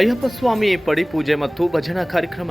ಅಯ್ಯಪ್ಪ ಸ್ವಾಮಿ ಪಡಿಪೂಜೆ ಮತ್ತು ಭಜನಾ ಕಾರ್ಯಕ್ರಮ.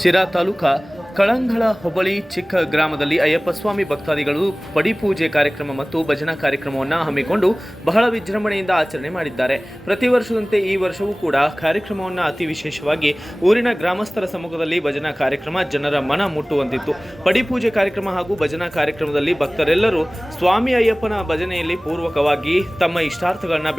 ಶಿರಾ ತಾಲೂಕಾ ಕಳಂಗಳ ಹೋಬಳಿ ಚಿಕ್ಕ ಗ್ರಾಮದಲ್ಲಿ ಅಯ್ಯಪ್ಪಸ್ವಾಮಿ ಭಕ್ತಾದಿಗಳು ಪಡಿಪೂಜೆ ಕಾರ್ಯಕ್ರಮ ಮತ್ತು ಭಜನಾ ಕಾರ್ಯಕ್ರಮವನ್ನು ಹಮ್ಮಿಕೊಂಡು ಬಹಳ ವಿಜೃಂಭಣೆಯಿಂದ ಆಚರಣೆ ಮಾಡಿದ್ದಾರೆ. ಪ್ರತಿ ವರ್ಷದಂತೆ ಈ ವರ್ಷವೂ ಕೂಡ ಕಾರ್ಯಕ್ರಮವನ್ನು ಅತಿ ವಿಶೇಷವಾಗಿ ಊರಿನ ಗ್ರಾಮಸ್ಥರ ಸಮ್ಮುಖದಲ್ಲಿ ಭಜನಾ ಕಾರ್ಯಕ್ರಮ ಜನರ ಮನ ಮುಟ್ಟುವಂತಿತ್ತು. ಪಡಿಪೂಜೆ ಕಾರ್ಯಕ್ರಮ ಹಾಗೂ ಭಜನಾ ಕಾರ್ಯಕ್ರಮದಲ್ಲಿ ಭಕ್ತರೆಲ್ಲರೂ ಸ್ವಾಮಿ ಅಯ್ಯಪ್ಪನ ಭಜನೆಯಲ್ಲಿ ಪೂರ್ವಕವಾಗಿ ತಮ್ಮ ಇಷ್ಟಾರ್ಥಗಳನ್ನು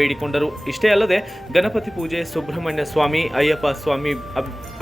ಬೇಡಿಕೊಂಡರು. ಇಷ್ಟೇ ಅಲ್ಲದೆ ಗಣಪತಿ ಪೂಜೆ, ಸುಬ್ರಹ್ಮಣ್ಯ ಸ್ವಾಮಿ, ಅಯ್ಯಪ್ಪ ಸ್ವಾಮಿ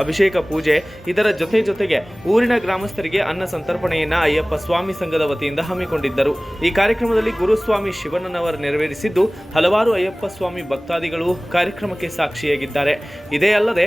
ಅಭಿಷೇಕ ಪೂಜೆ ಇದರ ಜೊತೆ ಜೊತೆಗೆ ಊರಿನ ಗ್ರಾಮಸ್ಥರಿಗೆ ಅನ್ನ ಸಂತರ್ಪಣೆಯನ್ನ ಅಯ್ಯಪ್ಪ ಸ್ವಾಮಿ ಸಂಘದ ವತಿಯಿಂದ ಹಮ್ಮಿಕೊಂಡಿದ್ದರು. ಈ ಕಾರ್ಯಕ್ರಮದಲ್ಲಿ ಗುರುಸ್ವಾಮಿ ಶಿವಣ್ಣನವರು ನೆರವೇರಿಸಿದ್ದು, ಹಲವಾರು ಅಯ್ಯಪ್ಪ ಸ್ವಾಮಿ ಭಕ್ತಾದಿಗಳು ಕಾರ್ಯಕ್ರಮಕ್ಕೆ ಸಾಕ್ಷಿಯಾಗಿದ್ದಾರೆ. ಇದೇ ಅಲ್ಲದೆ,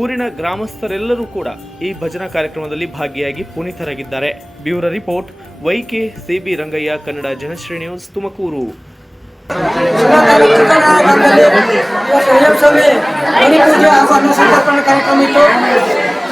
ಊರಿನ ಗ್ರಾಮಸ್ಥರೆಲ್ಲರೂ ಕೂಡ ಈ ಭಜನಾ ಕಾರ್ಯಕ್ರಮದಲ್ಲಿ ಭಾಗಿಯಾಗಿ ಪುನೀತರಾಗಿದ್ದಾರೆ. Bureau report, YK CB Rangayya, Kannada Janashree news, Tumakuru.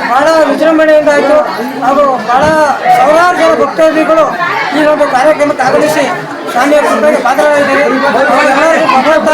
ಬಹಳ ವಿಜೃಂಭಣೆಯಿಂದ ಆಯಿತು ಹಾಗೂ ಬಹಳ ಸಾವಿರಾರು ಜನ ಭಕ್ತಾದಿಗಳು ಈ ಒಂದು ಕಾರ್ಯಕ್ರಮಕ್ಕೆ ಆಗಮಿಸಿ ಸ್ವಾಮಿಯ ಕೃಪೆಗೆ ಪಾತ್ರರಾಗಿದ್ದಾರೆ. ಎಲ್ಲರಿಗೂ ಭಗವಂತ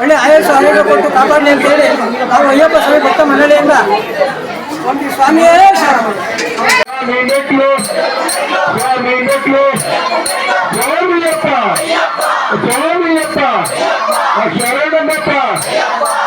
ಒಳ್ಳೆ ಆಯಸ್ಸು ಆರೋಗ್ಯ ಕೊಟ್ಟು ಕಾಪಾಡಲಿ ಅಂತೇಳಿ ನಾವು ಅಯ್ಯಪ್ಪ ಸ್ವಾಮಿ ಭಕ್ತ ಮಂಡಳಿಯಿಂದ ಒಂದು ಸ್ವಾಮಿಯೇ ಶರಣ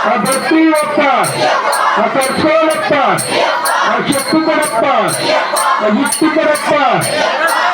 ಆ ಭಕ್ತಿಯಪ್ಪ ಆ ಕರ್ಸೋಳಪ್ಪ ಆ ಶಕ್ತಿ ಕೊಡಪ್ಪ ಆ ಯುಕ್ತಿ ಕೊಡಪ್ಪ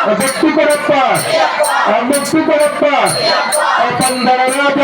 ಆ ಭಕ್ತಿ ಕೊಡಪ್ಪ ಆ ಮುಕ್ತಿ ಕೊಡಪ್ಪ ಆ ಪಂದರನಾಥ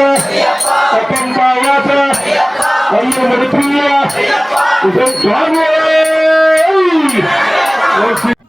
ಆ ಪಂಬಾಯಾತ ಅಯ್ಯೋ ಮಣಿಪ್ರಿಯ ಇದು ಸ್ವಾಮಿಯೇ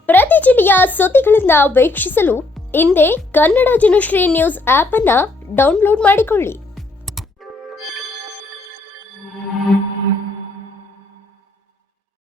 ಪ್ರತಿ ಜಿಲ್ಲೆಯ ಸುದ್ದಿಗಳನ್ನ ವೀಕ್ಷಿಸಲು ಹಿಂದೆ ಕನ್ನಡ ಜನಶ್ರೀ ನ್ಯೂಸ್ ಆಪ್ ಅನ್ನ ಡೌನ್ಲೋಡ್ ಮಾಡಿಕೊಳ್ಳಿ